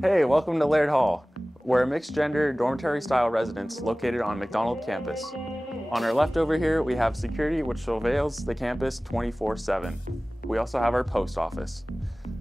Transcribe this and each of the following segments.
Hey, welcome to Laird Hall. We're a mixed gender dormitory style residence located on Macdonald campus. On our left over here, we have security which surveils the campus 24-7. We also have our post office.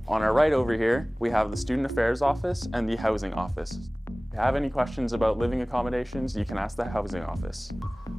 On our right over here, we have the student affairs office and the housing office. If you have any questions about living accommodations, you can ask the housing office.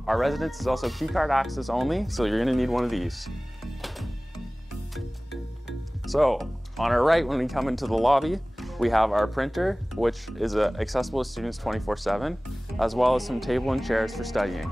Our residence is also keycard access only, so you're gonna need one of these. So, on our right, when we come into the lobby, we have our printer, which is uh, accessible to students 24-7, as well as some table and chairs for studying.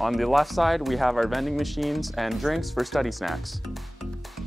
On the left side, we have our vending machines and drinks for study snacks.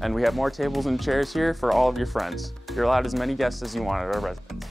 And we have more tables and chairs here for all of your friends. You're allowed as many guests as you want at our residence.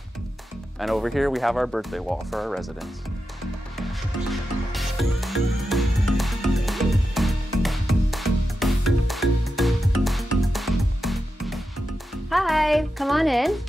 And over here, we have our birthday wall for our residents. Hi, come on in.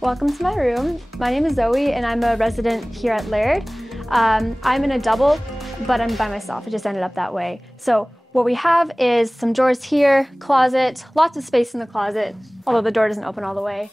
Welcome to my room. My name is Zoe and I'm a resident here at Laird. Um, I'm in a double, but I'm by myself. It just ended up that way. So what we have is some drawers here, closet, lots of space in the closet, although the door doesn't open all the way.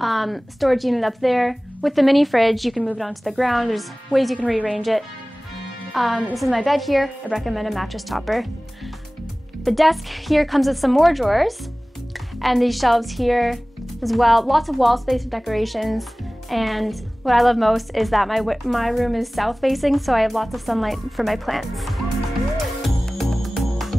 Um, storage unit up there. With the mini fridge, you can move it onto the ground. There's ways you can rearrange it. Um, this is my bed here. I recommend a mattress topper. The desk here comes with some more drawers and these shelves here as well. Lots of wall space for decorations. And what I love most is that my, my room is south facing, so I have lots of sunlight for my plants.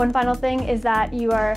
One final thing is that you are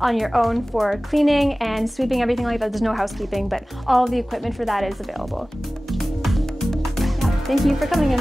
on your own for cleaning and sweeping, everything like that. There's no housekeeping, but all the equipment for that is available. Thank you for coming in.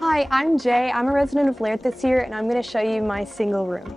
Hi, I'm Jay. I'm a resident of Laird this year, and I'm going to show you my single room.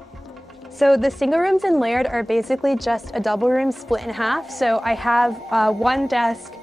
So the single rooms in Laird are basically just a double room split in half. So I have uh, one desk,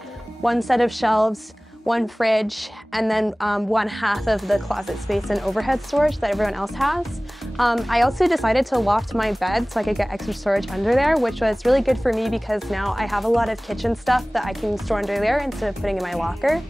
one set of shelves, one fridge, and then um, one half of the closet space and overhead storage that everyone else has. Um, I also decided to loft my bed so I could get extra storage under there, which was really good for me because now I have a lot of kitchen stuff that I can store under there instead of putting in my locker.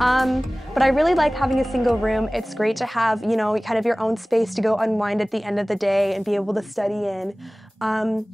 Um, but I really like having a single room. It's great to have, you know, kind of your own space to go unwind at the end of the day and be able to study in. Um,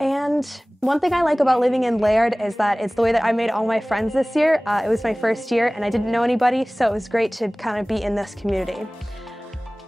and one thing I like about living in Laird is that it's the way that I made all my friends this year. Uh, it was my first year and I didn't know anybody, so it was great to kind of be in this community.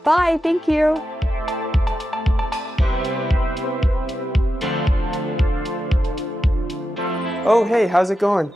Bye, thank you. Oh, hey, how's it going?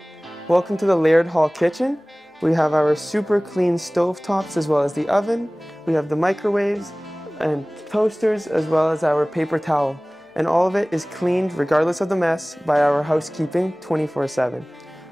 Welcome to the Laird Hall kitchen. We have our super clean stove tops as well as the oven. We have the microwaves and toasters as well as our paper towel. And all of it is cleaned regardless of the mess by our housekeeping 24-7.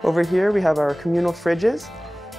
Over here we have our communal fridges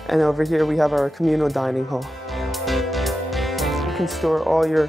and over here we have our communal dining hall. You can store all your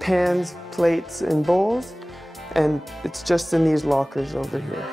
pans, plates, and bowls and it's just in these lockers over here.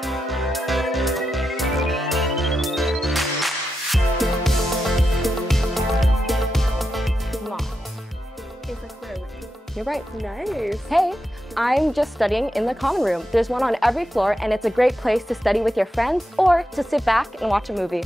You're right. Nice. Hey, I'm just studying in the common room. There's one on every floor and it's a great place to study with your friends or to sit back and watch a movie.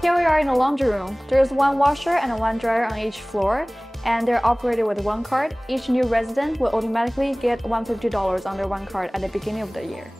Here we are in the laundry room. There's one washer and one dryer on each floor and they're operated with one card. Each new resident will automatically get $150 on their one card at the beginning of the year.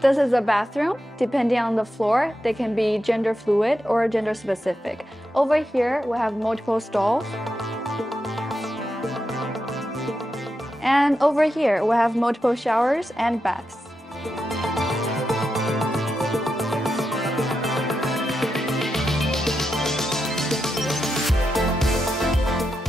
This is a bathroom. Depending on the floor, they can be gender fluid or gender specific. Over here, we have multiple stalls. And over here, we have multiple showers and baths.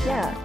Yeah.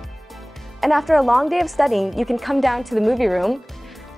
And after a long day of studying, you can come down to the movie room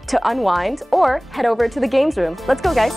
to unwind or head over to the games room. Let's go, guys.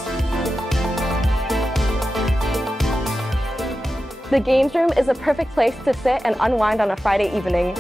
The games room is a perfect place to sit and unwind on a Friday evening.